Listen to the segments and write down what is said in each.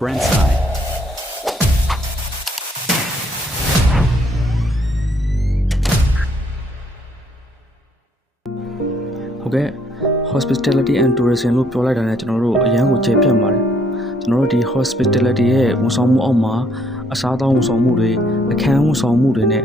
Brandside. ဟုတ်ကဲ့ hospitality and tourism လို့ပြောလိုက်တာနဲ့ကျွန်တော်တို့အရန်ကိုကျေပြတ်ပါတယ်ကျွန်တော်တို့ဒီ hospitality ရဲ့ဝန်ဆောင်မှုအောက်မှာအစားအသောက်ဝန်ဆောင်မှုတွေအခန်းဝန်ဆောင်မှုတွေနဲ့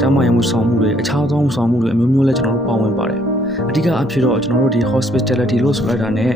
ကျန်းမာရေးဝန်ဆောင်မှုတွေအခြားသောဝန်ဆောင်မှုတွေအမျိုးမျိုးလဲကျွန်တော်တို့ပါဝင်ပါတယ်အဓိကအဖြစ်တော့ကျွန်တော်တို့ဒီ hospitality လို့ဆိုလိုက်တာနဲ့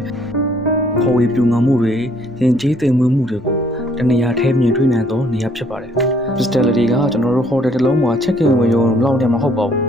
ခေါ်ဝေပြုငါမှုတွေရင်ကျေးသိမ်မွေးမှုတွေကိုတနေရာထဲမြင်တွေ့နိုင်သောနေရာဖြစ်ပါတယ် hospitality ကကျွန်တော်တို့ hotel တစ်လုံးမှာ check in ဝင်ရုံလောက်တည်းမဟုတ်ပါဘူး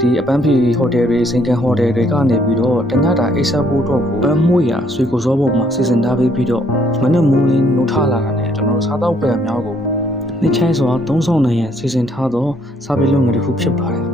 ဒီအပန်းဖြေဟိုတယ်တွေစင်ကန်ဟိုတယ်တွေကနေပြီးတော့တညတာအိဆာဖို့တော့ကိုပန်းမွေရဆွေကိုစောပေါ်မှာစီစဉ်ထားပြီးပြီးတော့မနေ့မူးလင်းနှုတ်ထလာတာနဲ့ကျွန်တော်တို့စားတော့ဖွယ်အများကိုနှစ်ချိုင်းစွာသုံးဆောင်နိုင်ရန်စီစဉ်ထားသောစားပေးလုပ်ငန်းတစ်ခုဖြစ်ပါတယ်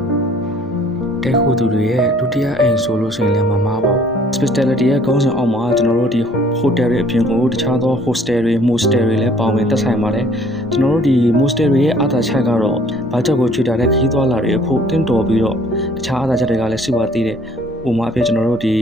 တဲခုသူတွေရဲ့ဒုတိယအိမ်ဆိုလို့ရှိရင်လည်းမမားပါဘူး hospitality ရဲ့ခေါင်းဆောင်အောက်မှာကျွန်တော်တို့ဒီ hotel တွေအပြင်ကိုတခြားသော hostel တွေ mostel တွေလည်းပါဝင်သက်ဆိုင်ပါတယ်ကျွန်တော်တို့ဒီ mostel တွေရဲ့အားသာချက်ကတော့ဘာကြောက်ကိုချွေတာတဲ့ခရီးသွားလာတွေအဖို့တင့်တော်ပြီးတော့တခြားအားသာချက်တွေကလည်းရှိပါသေးတယ်။ဥပမာအဖြစ်ကျွန်တော်တို့ဒီ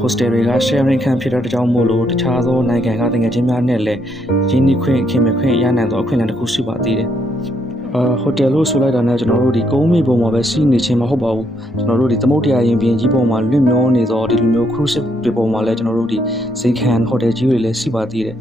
hostel တွေက sharing ခံဖြစ်တဲ့ကြောင့်မို့လို့တခြားသောနိုင်ငံကတကယ်ချင်းများနဲ့လည်းရင်းနှီးခွင့်ခင်မခွင့်ရနိုင်သောအခွင့်အလမ်းတစ်ခုရှိပါသေးတယ်။အာ ဟိုတယ်လို့ဆိုလိုက်တာနဲ့ကျွန်တော်တို့ဒီကုန်းမီပုံမှာပဲစီးနေခြင်းမဟုတ်ပါဘူးကျွန်တော်တို့ဒီသမုတ်တရားရင်ပြင်ကြီးပုံမှာလွင့်မျောနေသောဒီလိုမျိုး cruise ship တွေပုံမှာလည်းကျွန်တော်တို့ဒီဇိတ်ခံဟိုတယ်ကြီးတွေလည်းရှိပါသေးတယ်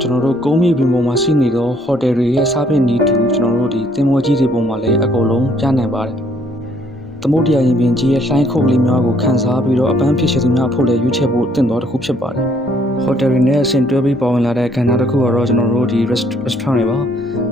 ကျွန်တော်တို့ကုန်းမီပြင်ပုံမှာစီးနေသောဟိုတယ်တွေရဲ့စားပင်နီးတူကျွန်တော်တို့ဒီသင်္ဘောကြီးတွေပုံမှာလည်းအကုန်လုံးပြနိုင်ပါတယ်သမုတ်တရားရင်ပြင်ကြီးရဲ့လှိုင်းခုတ်ကလေးများကိုခန်းစားပြီးတော့အပန်းဖြစ်ရှိသူများဖို့လည်းရွေးချယ်ဖို့တင့်တော်တစ်ခုဖြစ်ပါတယ် ဟိုတယ်တွေနဲ့အဆင်တွဲပြီးပါဝင်လာတဲ့ကဏ္ဍတစ်ခုကတော့ကျွန်တော်တို့ဒီ rest- restaurant တွေပါ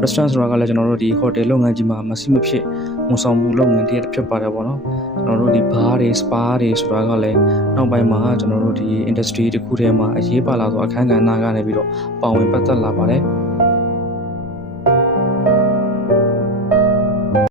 restaurant ဆိုတာကလည်းကျွန်တော်တို့ဒီ hotel လုပ်ငန်းကြီးမှာမရှိမဖြစ်ဝန်ဆောင်မှုလုပ်ငန်းတည်းဖြစ်ပါတယ်ပေါ့နော်ကျွန်တော်တို့ဒီ bar တွေ spa တွေဆိုတာကလည်းနောက်ပိုင်းမှာကျွန်တော်တို့ဒီ industry တစ်ခုထဲမှာအရေးပါလာသောအခန်းကဏ္ဍကနေပြီးတော့ပါဝင်ပတ်သက်လာပါတယ်